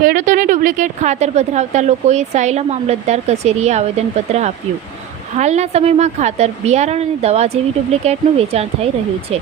ખેડૂતોને ડુપ્લિકેટ ખાતર પધરાવતા લોકોએ સાયલા મામલતદાર કચેરીએ આવેદનપત્ર આપ્યું. હાલના સમયમાં ખાતર, બિયારણ અને દવા જેવી ડુપ્લિકેટનું વેચાણ થઈ રહ્યું છે.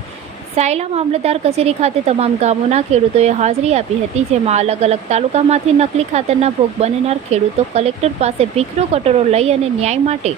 સાયલા મામલતદાર કચેરી ખાતે તમામ ગામોના ખેડૂતોએ હાજરી આપી હતી, જેમાં અલગ અલગ તાલુકામાંથી નકલી ખાતરના ભોગ બનનાર ખેડૂતો કલેક્ટર પાસે ભીખનો કટોરો લઈ અને ન્યાય માટે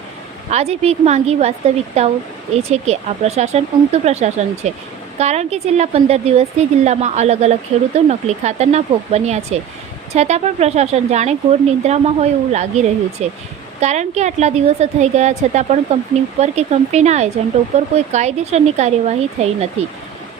આજે ભીખ માંગી. વાસ્તવિકતાઓ એ છે કે આ પ્રશાસન ઊંઘતું પ્રશાસન છે, કારણ કે છેલ્લા પંદર દિવસથી જિલ્લામાં અલગ અલગ ખેડૂતો નકલી ખાતરના ભોગ બન્યા છે. છતાં પણ પ્રશાસન જાણે ઘોર નિંદ્રામાં હોય એવું લાગી રહ્યું છે. કારણ કે આટલા દિવસો થઈ ગયા છતાં પણ કંપની ઉપર કે કંપનીના એજન્ટો ઉપર કોઈ કાયદેસરની કાર્યવાહી થઈ નથી.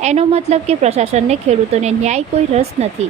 એનો મતલબ કે પ્રશાસનને ખેડૂતોને ન્યાય કોઈ રસ નથી.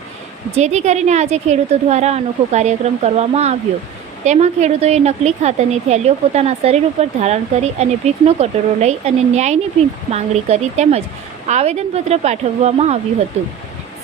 જેથી કરીને આજે ખેડૂતો દ્વારા અનોખો કાર્યક્રમ કરવામાં આવ્યો. તેમાં ખેડૂતોએ નકલી ખાતરની થેલીઓ પોતાના શરીર ઉપર ધારણ કરી અને ભીખનો કટોરો લઈ અને ન્યાયની ભીખ માંગણી કરી તેમજ આવેદનપત્ર પાઠવવામાં આવ્યું હતું.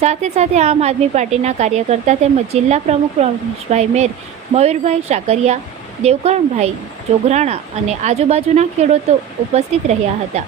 સાથે સાથે આમ આદમી પાર્ટીના કાર્યકર્તા તેમજ જિલ્લા પ્રમુખ રમેશભાઈ મેર, મયુરભાઈ સાકરિયા, દેવકરણભાઈ જોગરાણા અને આજુબાજુના ખેડૂતો ઉપસ્થિત રહ્યા હતા.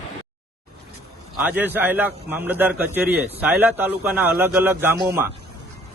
આજે સાયલા મામલતદાર કચેરીએ સાયલા તાલુકાના અલગ અલગ ગામોમાં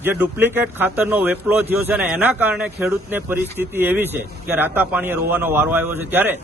જે ડુપ્લિકેટ ખાતરનો વેપલો થયો છે અને એના કારણે ખેડૂતને પરિસ્થિતિ એવી છે કે રાતા પાણીએ રોવાનો વારો આવ્યો છે. ત્યારે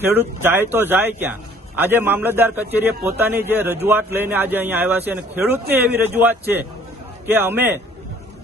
ખેડૂત જાય તો જાય ક્યાં? આજે મામલતદાર કચેરીએ પોતાની જે રજૂઆત લઈને આજે અહીંયા આવ્યા છે અને ખેડૂતની એવી રજૂઆત છે કે અમે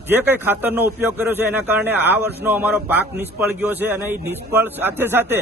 જે કંઈ ખાતરનો ઉપયોગ કર્યો છે એના કારણે આ વર્ષનો અમારો પાક નિષ્ફળ ગયો છે અને એ નિષ્ફળ સાથે સાથે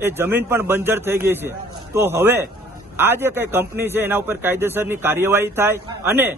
એ જમીન પણ બંજર થઈ ગઈ છે. તો હવે આ જે કંઈ કંપની છે એના ઉપર કાયદેસરની કાર્યવાહી થાય અને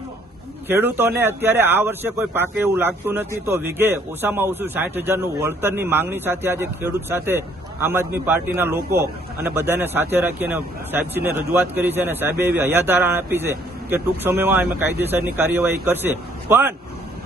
ખેડૂતોને અત્યારે આ વર્ષે કોઈ પાકે એવું લાગતું નથી, તો વિઘે ઓછામાં ઓછું સાઠ હજારનું વળતરની માંગણી સાથે આજે ખેડૂત સાથે આમ આદમી પાર્ટીના લોકો અને બધાને સાથે રાખીને સાહેબશ્રીને રજૂઆત કરી છે અને સાહેબે એવી હયાધારણ આપી છે કે ટૂંક સમયમાં અમે કાયદેસરની કાર્યવાહી કરશે. પણ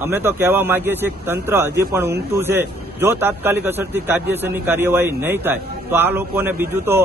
અમે તો કહેવા માંગીએ છીએ કે તંત્ર હજી પણ ઊંઘતું છે. જો તાત્કાલિક અસરથી કાયદેસરની કાર્યવાહી નહીં થાય, તો આ લોકોને બીજું તો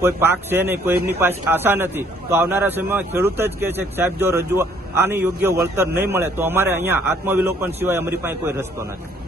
કોઈ પાક છે નહીં, કોઈ એમની પાસે આશા નથી. તો આવનારા સમયમાં ખેડૂત જ કહે છે કે સાહેબ, જો રજૂઆત આની યોગ્ય વળતર નહીં મળે તો અમારે અહીંયા આત્મવિલોપન સિવાય અમારી પાસે કોઈ રસ્તો નથી.